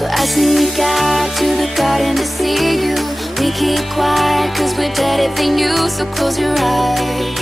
So I sneak out to the garden to see you. We keep quiet cause we're dead if they knew. So close your eyes.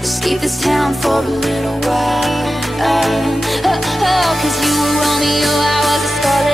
Escape this town for a little while. Oh, oh, cause you were Romeo, oh, I was a scarlet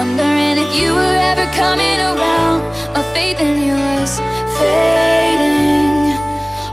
wondering if you were ever coming around. My faith in you was fading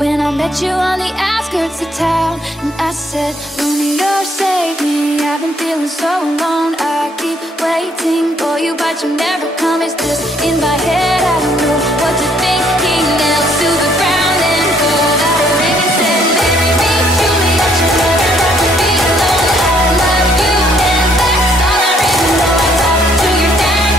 when I met you on the outskirts of town, and I said, Romeo, save me. I've been feeling so alone. I keep waiting for you, but you never come. Is this